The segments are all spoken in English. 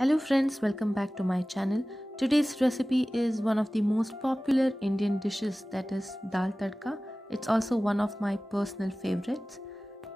Hello friends, welcome back to my channel. Today's recipe is one of the most popular Indian dishes that is dal tadka. It's also one of my personal favorites.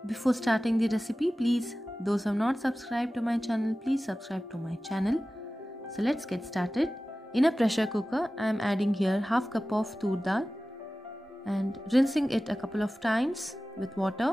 Before starting the recipe, please those who have not subscribed to my channel, please subscribe to my channel. So let's get started. In a pressure cooker, I am adding here half cup of tur dal and rinsing it a couple of times with water.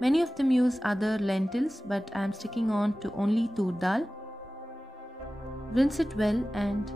Many of them use other lentils but I am sticking on to only tur dal. Rinse it well and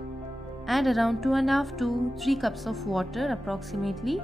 add around 2.5 to 3 cups of water approximately.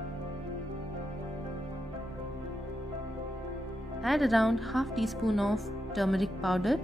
Add around half teaspoon of turmeric powder,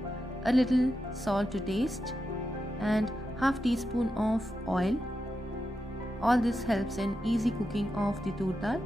a little salt to taste and half teaspoon of oil. All this helps in easy cooking of the tur dal.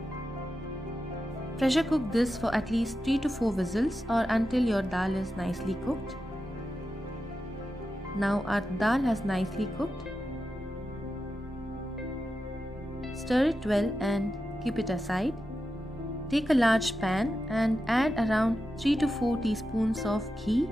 Pressure cook this for at least 3 to 4 whistles or until your dal is nicely cooked. Now our dal has nicely cooked. Stir it well and keep it aside. Take a large pan and add around 3 to 4 teaspoons of ghee.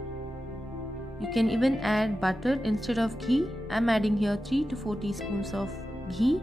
You can even add butter instead of ghee. I'm adding here 3 to 4 teaspoons of ghee.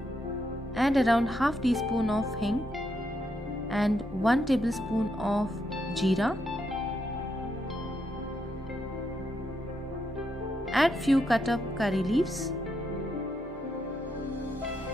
Add around half teaspoon of hing and 1 tablespoon of jeera Add few cut up curry leaves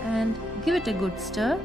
and give it a good stir.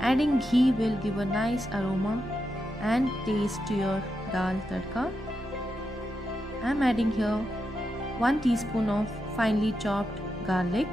Adding ghee will give a nice aroma and taste to your dal tadka. I am adding here 1 teaspoon of finely chopped garlic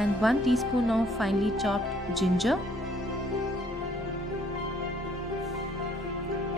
and 1 teaspoon of finely chopped ginger.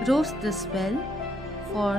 Roast this well for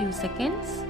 few seconds.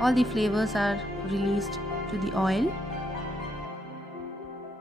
All the flavors are released to the oil.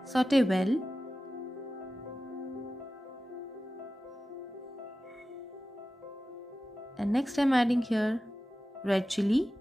Saute well. And next I'm adding here red chili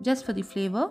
just for the flavor.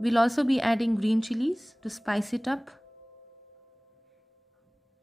We'll also be adding green chilies to spice it up.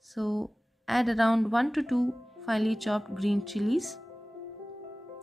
So add around 1 to 2 finely chopped green chilies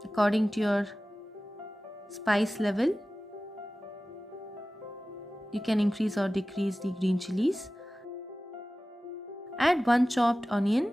according to your spice level. You can increase or decrease the green chilies. Add one chopped onion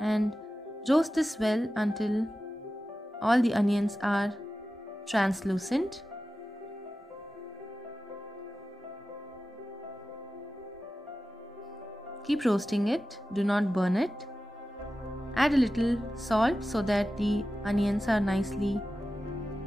and roast this well until all the onions are translucent. Keep roasting it, do not burn it. Add a little salt so that the onions are nicely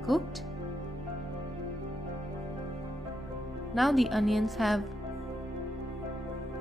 cooked. Now the onions have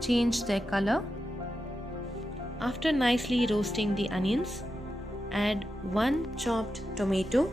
changed their color. After nicely roasting the onions, add one chopped tomato,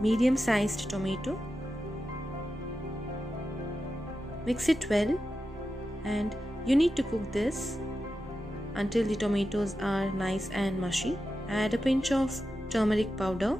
medium sized tomato. Mix it well and you need to cook this until the tomatoes are nice and mushy. Add a pinch of turmeric powder.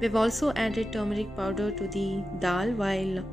We've also added turmeric powder to the dal while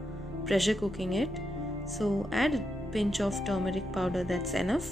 pressure cooking it. So add a pinch of turmeric powder, that's enough.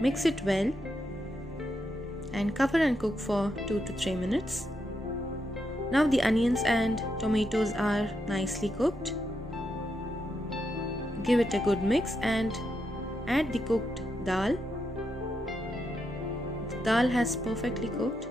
Mix it well and cover and cook for 2 to 3 minutes. Now the onions and tomatoes are nicely cooked. Give it a good mix and add the cooked dal. The dal has perfectly cooked.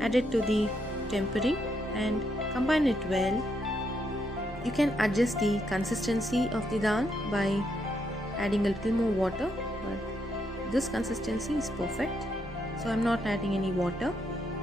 Add it to the tempering and combine it well. You can adjust the consistency of the dal by adding a little more water but this consistency is perfect so I'm not adding any water.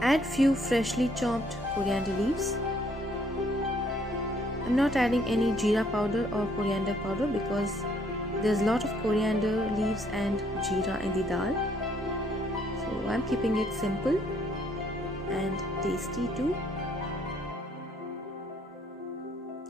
Add few freshly chopped coriander leaves. I'm not adding any jeera powder or coriander powder because there's a lot of coriander leaves and jeera in the dal. So I'm keeping it simple and tasty too.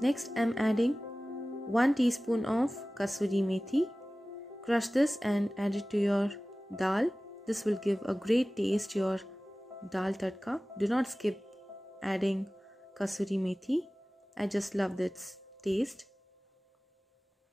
Next I'm adding 1 teaspoon of kasuri methi. Crush this and add it to your dal. This will give a great taste your dal tadka. Do not skip adding kasuri methi. I just love this taste.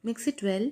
Mix it well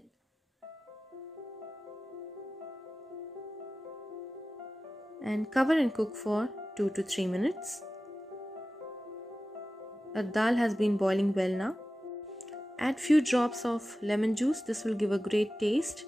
and cover and cook for 2 to 3 minutes. The dal has been boiling well now. Add few drops of lemon juice. This will give a great taste.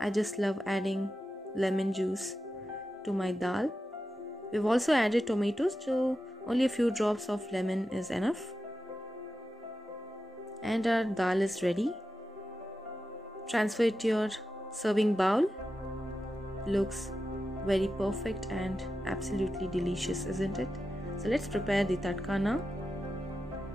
I just love adding lemon juice to my dal. We've also added tomatoes, so only a few drops of lemon is enough. And our dal is ready. Transfer it to your serving bowl. Looks very perfect and absolutely delicious, isn't it? So let's prepare the tadka now.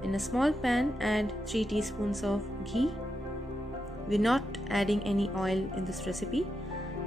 In a small pan, add 3 teaspoons of ghee. We're not adding any oil in this recipe.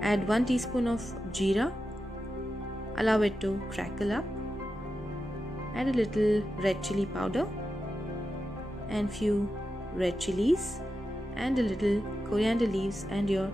Add 1 teaspoon of jeera. Allow it to crackle up. Add a little red chili powder and few red chilies and a little coriander leaves and your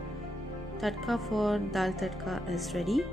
tadka for dal tadka is ready.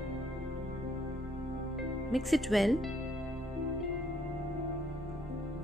Mix it well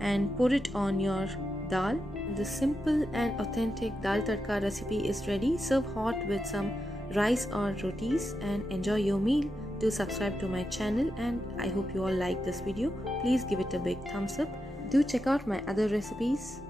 and pour it on your dal. The simple and authentic dal tadka recipe is ready. Serve hot with some rice or rotis and enjoy your meal. Do subscribe to my channel and I hope you all like this video. Please give it a big thumbs up. Do check out my other recipes.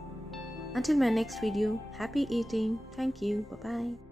Until my next video, happy eating. Thank you. Bye bye.